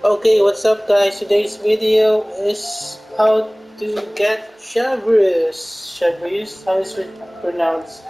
Okay, what's up guys? Today's video is how to get Chevrius. Chevrius, how is it pronounced?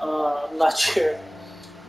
Uh, I'm not sure.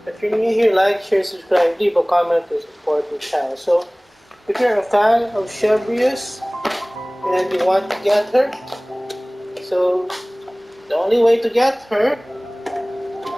If you're new here, like, share, subscribe, leave a comment to support the channel. So, if you're a fan of Chevrius and you want to get her, so the only way to get her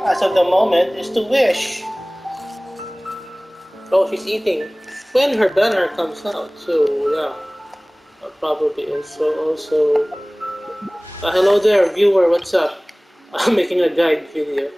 as of the moment is to wish. Oh, she's eating. When her banner comes out, so yeah, probably also also. Uh, hello there, viewer. What's up? I'm making a guide video.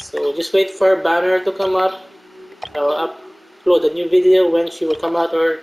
So just wait for her banner to come up. I'll upload a new video when she will come out, or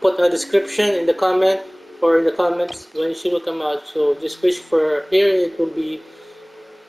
put a description in the comment or in the comments when she will come out. So just wish for here. It will be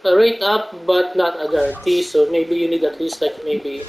a rate up, but not a guarantee. So maybe you need at least like maybe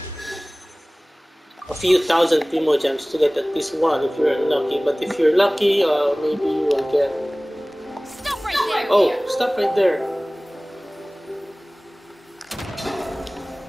a few thousand Primogems to get at least one if you're unlucky. But if you're lucky, uh, maybe you will get. Stop right there! Oh, stop right there.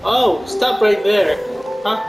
Oh, stop right there. Huh?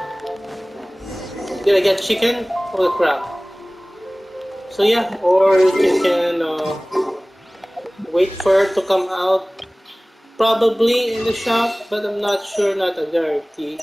Did I get chicken? Holy crap. So yeah, or you can uh, wait for it to come out. Probably in the shop, but I'm not sure, not a guarantee.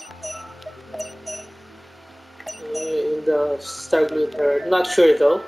The Starglitter, not sure though.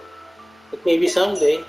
But maybe someday.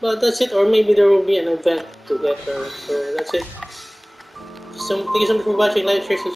But that's it, or maybe there will be an event to get her. So that's it. So, thank you so much for watching, like, share, subscribe.